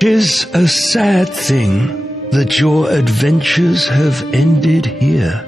'Tis a sad thing that your adventures have ended here.